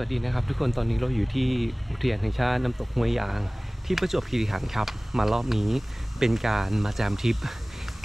วัสดีนะครับทุกคนตอนนี้เราอยู่ที่อุทยานแห่งชาติน้ำตกห้วยยาง ที่ประจวบคีรีขันธ์ครับ มารอบนี้เป็นการมาแจมทริป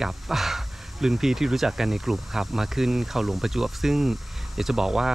กับรุ่นพี่ที่รู้จักกันในกลุ่มครับ มาขึ้นเขาหลวงประจวบซึ่งอยากจะบอกว่า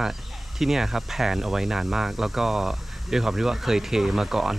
ที่เนี่ยครับแผนเอาไว้นานมาก แล้วก็ด้วยความที่ว่าเคยเทมาก่อน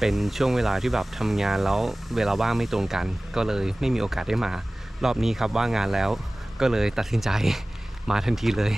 เป็นช่วงเวลาที่แบบทำงานแล้วเวลาว่างไม่ตรงกัน ก็เลยไม่มีโอกาสได้มา รอบนี้ครับว่างงานแล้วก็เลยตัดสินใจมาทันทีเลย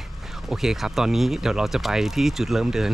โอเคครับ ตอนนี้เดี๋ยวเราจะไปที่จุดเริ่มเดิน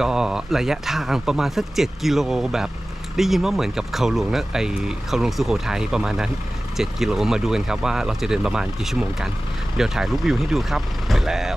ก็ระยะทางประมาณสัก 7 กิโลแบบได้ยินว่าเหมือนกับเขาหลวงนะไอเขาหลวงสุโขทัยประมาณนั้น 7 กิโลมาดูกันครับว่าเราจะเดินประมาณกี่ชั่วโมงกัน เดี๋ยวถ่ายรูปวิวให้ดูครับไปแล้ว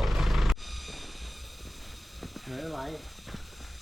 ไม่เป็นไร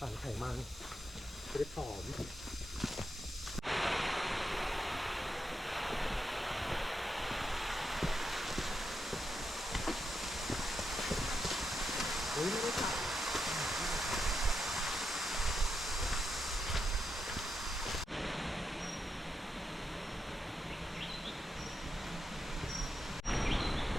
สั่งไขมันไม่ได้ผอม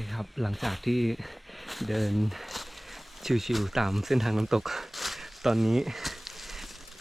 คครับ หลังจากที่เดินชิวๆตามเส้นทางน้ำตก ตอนนี้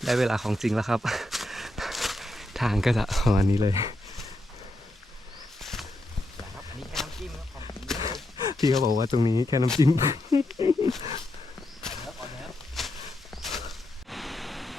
ได้เวลาของจริงแล้วครับ ทางก็จะประมาณนี้เลย พี่เขาบอกว่าตรงนี้แค่น้ำจิ้มเนื้อเอาเนื้อ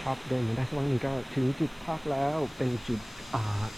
ครับเดินมาได้สักพักหนึ่งก็ถึงจุดพักแล้วเป็นจุด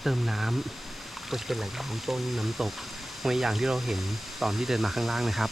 เติมน้ำก็จะเป็นแหล่งของต้นน้ำตก ห้วยยางที่เราเห็นตอนที่เดินมาข้างล่างนะครับ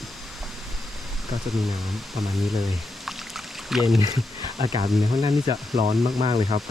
ก็จะมีน้ำประมาณนี้เลย เย็นอากาศในห้องน้ำนี่จะร้อนมาก ๆ เลยครับ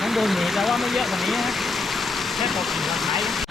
ข้างบนนี้แต่ว่าไม่เยอะกว่านี้นะแค่ตกเหนือหา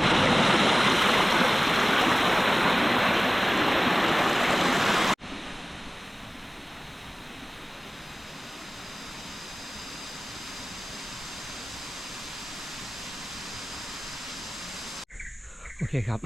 โอเคครับ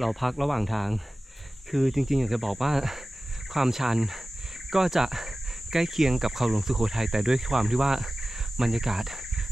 เราพักระหว่างทาง คือจริงๆ อยากจะบอกว่าความชันก็จะใกล้เคียงกับเขาหลวงสุโขทัยแต่ด้วยความที่ว่าบรรยากาศ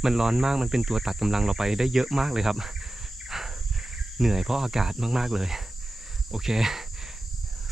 มันร้อนมากมันเป็นตัวตัดกำลังเราไปได้เยอะมากเลยครับ เหนื่อยเพราะอากาศมากๆเลย โอเค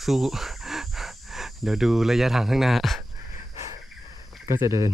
สู้ เดี๋ยวดูระยะทางข้างหน้า ก็จะเดิน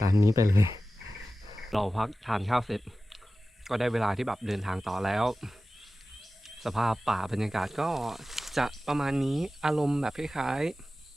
ตามนี้ไปเลย เราพักทานข้าวเสร็จ ก็ได้เวลาที่แบบเดินทางต่อแล้ว สภาพป่าบรรยากาศก็จะประมาณนี้อารมณ์แบบคล้าย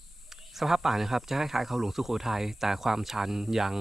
ๆ สภาพป่านะครับจะคล้ายๆเขาหลวงสุโขทัยแต่ความชันยัง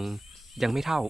ยังไม่เท่า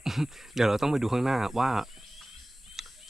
เดี๋ยวเราต้องไปดูข้างหน้าว่า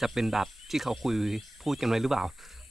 จะเป็นแบบที่เขาคุยพูดกันไว้หรือเปล่า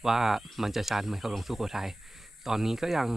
ว่ามันจะชันเหมือนเขาหลวงสุโขทัยตอนนี้ก็ยัง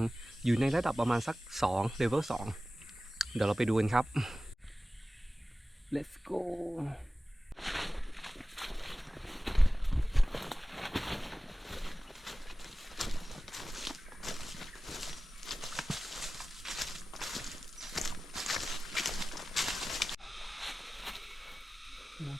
อยู่ในระดับประมาณสัก2 level 2เดี๋ยวเราไปดูกันครับ let's go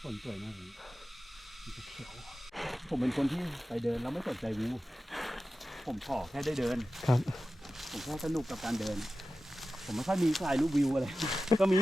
ฝนสวยมากเลยมันจะเขียว ผมเป็นคนที่ไปเดินแล้วไม่สนใจวิว ผมขอแค่ได้เดิน ครับ ผมแค่สนุกกับการเดิน ผมไม่ค่อยมีถ่ายรูปวิวอะไร ก็มี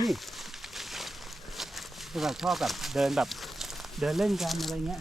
คือแบบชอบแบบเดินแบบ เดินเล่นกันอะไรเงี้ย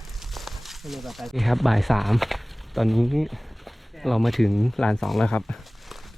ก็เลยแบบไปนี่ครับบ่ายสามตอนนี้เรามาถึงลานสองแล้วครับ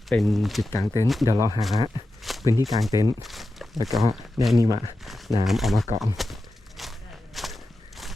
เป็นจุดกลางเต็นท์เดี๋ยวเราหาพื้นที่กลางเต็นท์แล้วก็ได้นี่มา น้ำเออกมากองเ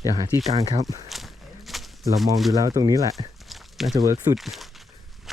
ดี๋ยวหาที่กลางครับ เรามองดูแล้วตรงนี้แหละ น่าจะเวิร์กสุด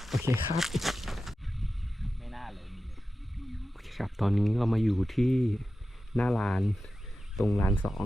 โอเคครับ ไม่น่าเลยโอเคครับ ตอนนี้เรามาอยู่ที่หน้าลานตรงลานสอง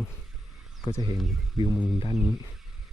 ก็จะเห็นวิวมุมด้านนี้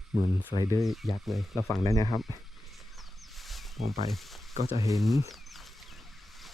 เหมือนสไลเดอร์ยักษ์เลย เราฝั่งด้านนี้ครับ มองไปก็จะเห็น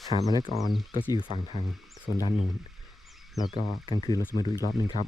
หาดมะนกรก็จะอยู่ฝั่งทางโซนด้านนู้นแล้วก็กลางคืนเราจะมาดูอีกรอบหนึ่งครับ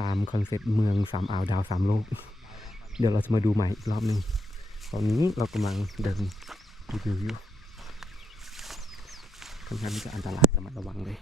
ตามคอนเซ็ปต์เมืองสามอ่าวดาวสามโลก เดี๋ยวเราจะมาดูใหม่อีกรอบหนึ่งตอนนี้เรากำลังเดินรีวิวอยู่ค่อนข้างที่จะอันตรายระมัดระวังเลย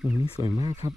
ตรงนี้สวยมากครับ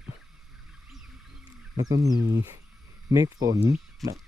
แล้วก็มีเมฆฝนแบบ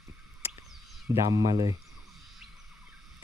ดำมาเลย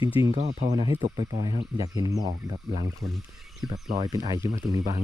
จริง ๆ ก็ภาวนาให้ตกไปปล่อยๆครับ อยากเห็นหมอกแบบหลังฝนที่แบบลอยเป็นไอขึ้นมาตรงนี้บ้าง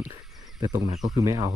แต่ตรงหนักก็คือไม่เอา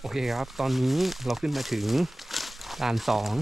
โอเคครับ ตอนนี้เราขึ้นมาถึงลานสอง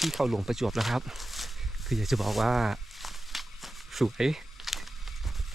ที่เขาหลวงประจวบแล้วครับ คืออยากจะบอกว่า สวย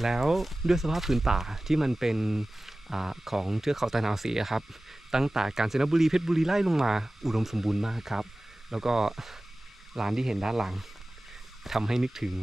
แล้วด้วยสภาพพื้นป่าที่มันเป็นอของเทือกเขาตะนาวศรีครับ ตั้งแต่กาญจนบุรีเพชรบุรีไล่ลงมา อุดมสมบูรณ์มากครับ แล้วก็ร้านที่เห็นด้านหลังทำให้นึกถึง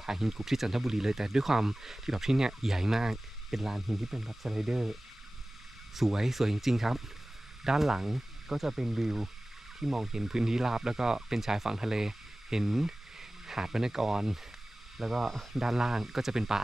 ผาหินกรุบที่จันทบุรีเลยแต่ด้วยความที่แบบที่เนี่ยใหญ่มากเป็นลานหินที่เป็นแบบสไลเดอร์ สวยสวยจริง ๆ ครับ ด้านหลังก็จะเป็นวิวที่มองเห็นพื้นที่ราบ แล้วก็เป็นชายฝั่งทะเลเห็นหาดวรรณกร แล้วก็ด้านล่างก็จะเป็นป่า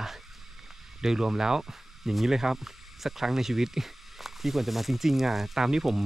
โดยรวมแล้วอย่างนี้เลยครับ สักครั้งในชีวิตที่ควรจะมาจริงๆอะตามที่ผม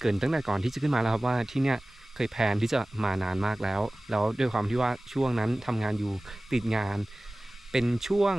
เกินตั้งแต่ก่อนที่จะขึ้นมาแล้วครับว่าที่เนี่ยเคยแพลนที่จะมานานมากแล้ว แล้วด้วยความที่ว่าช่วงนั้นทำงานอยู่ติดงาน เป็นช่วง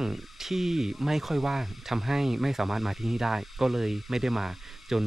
ที่ไม่ค่อยว่างทำให้ไม่สามารถมาที่นี่ได้ ก็เลยไม่ได้มาจน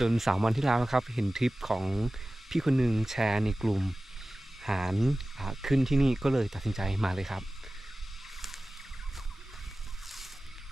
จนสามวันที่แล้วนะครับ เห็นทริปของพี่คนหนึ่งแชร์ในกลุ่มหารขึ้นที่นี่ก็เลยตัดสินใจมาเลยครับ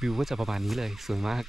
วิวก็จะประมาณนี้เลยสวยมาก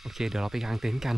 โอเค เดี๋ยวเราไปกางเต็นท์กัน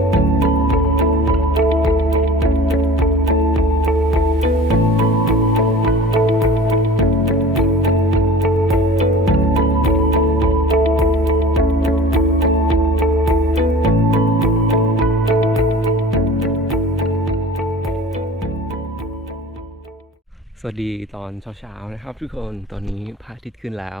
วัสดีตอนเช้าๆนะครับ ทุกคนตอนนี้พระอาทิตย์ขึ้นแล้ว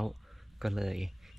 ก็เลย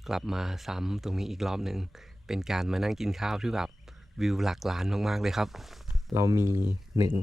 กลับมาซ้ำตรงนี้อีกรอบหนึ่งเป็นการมานั่งกินข้าวที่แบบวิวหลักล้านมากๆเลยครับ เรามีหนึ่ง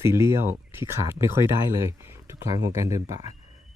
ซีเรียลที่ขาดไม่ค่อยได้เลย ทุกครั้งของการเดินป่า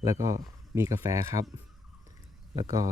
แล้วก็มีกาแฟครับ แล้วก็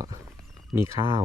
มีข้าว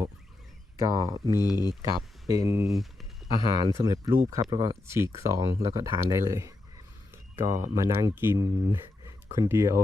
ก็มีกับเป็นอาหารสำเร็จรูปครับ แล้วก็ฉีกซองแล้วก็ทานได้เลย ก็มานั่งกิน คนเดียว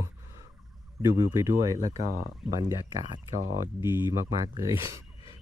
ดูวิวไปด้วย แล้วก็บรรยากาศก็ดีมากๆเลย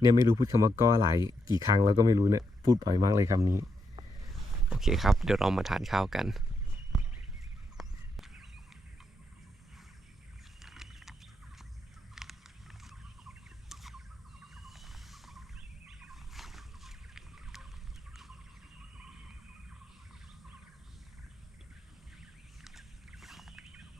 เนี่ยไม่รู้พูดคำว่าก็หลายกี่ครั้งแล้วก็ไม่รู้เนี่ยพูดบ่อยมากเลยคำนี้ โอเคครับ เดี๋ยวเรามาทานข้าวกัน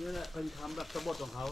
นี่แหละเป็นคำแบบสะบดของเขา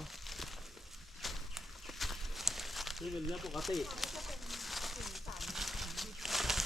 ที่เป็นเรื่องปกติ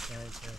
ใช่ใช่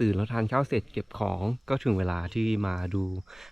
ตื่นแล้วทานข้าวเสร็จเก็บของก็ถึงเวลาที่มาดู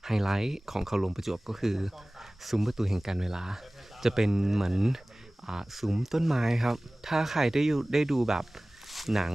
ไฮไลท์ของเขาหลวงประจวบก็คือ ซุ้มประตูแห่งการเวลา จะเป็นเหมือนอ่าซุ้มต้นไม้ครับ ถ้าใครได้อยู่ได้ดูแบบหนัง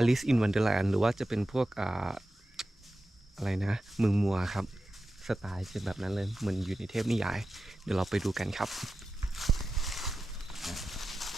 Alice in Wonderland หรือว่าจะเป็นพวกอ่าอะไรนะเมืองมัวครับ สไตล์จะแบบนั้นเลยเหมือนอยู่ในเทพนิยาย เดี๋ยวเราไปดูกันครับ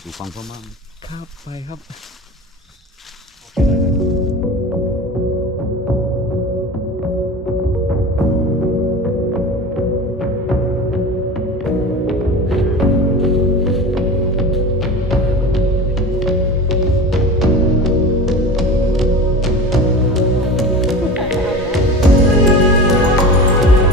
อยู่ฝั่งพม่าครับไปครับ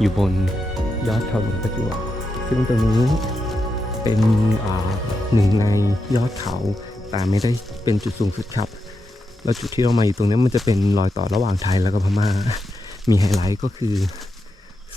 อยู่บนยอดเขาหลวงประจวบซึ่งตรงนี้เป็นหนึ่งในยอดเขา แต่ไม่ได้เป็นจุดสูงสุดครับ แล้วจุดที่เรามาอยู่ตรงนี้มันจะเป็นรอยต่อระหว่างไทยแล้วก็พม่า มีไฮไลท์ก็คือ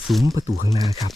ซุ้มประตูข้างหน้าครับ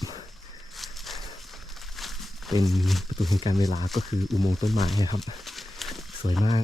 เป็นประตูแห่งการเวลาก็คืออุโมงค์ต้นไม้นะครับ สวยมาก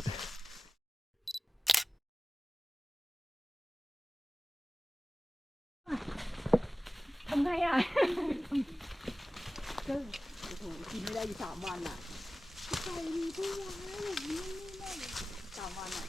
ทำไงอะก็โอ้โหกินไม่ได้อยู่สามวันอะใส่มีทุกวันอย่างนี้นี่นั่นสามวันอะ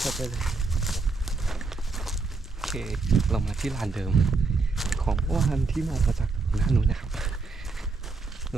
เข้าไปเลยโอเคเรามาที่ลานเดิม ของเมื่อวานที่มองมาจากด้านนู้นนะครับ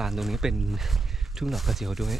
ลานตรงนี้เป็นทุ่งดอกกระเจียวด้วย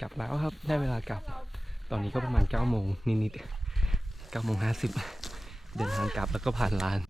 กลับแล้วครับได้เวลากลับ ตอนนี้ก็ประมาณ9โมงนิดๆ9โมง50เดินทางกลับแล้วก็ผ่านลาน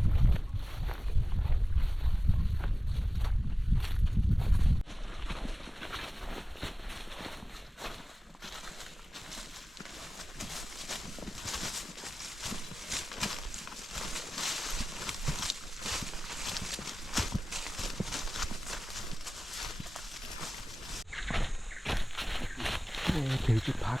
นี่ ถึงจุดพัก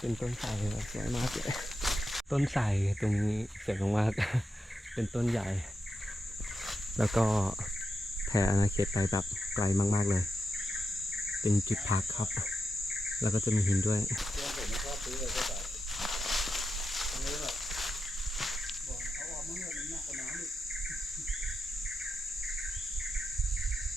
เป็นต้นไทรสวยมากเลยต้นไทรตรงนี้สวยมากเป็นต้นใหญ่ แล้วก็แผ่อาณาเขตไปแบบไกลมาก ๆเลย เป็นจุดพักครับ แล้วก็จะมีหินด้วย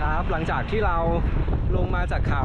ครับ หลังจากที่เราลงมาจากเขา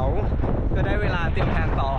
ก็ได้เวลาเตรียมแผนต่อ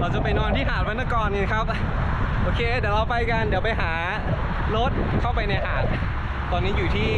เราจะไปนอนที่หาดวันนกรกันครับ โอเค เดี๋ยวเราไปกัน เดี๋ยวไปหารถเข้าไปในหาด ตอนนี้อยู่ที่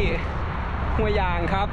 ห้วยยางครับ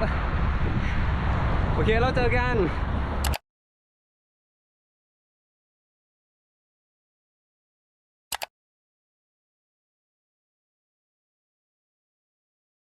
โอเค เราเจอกัน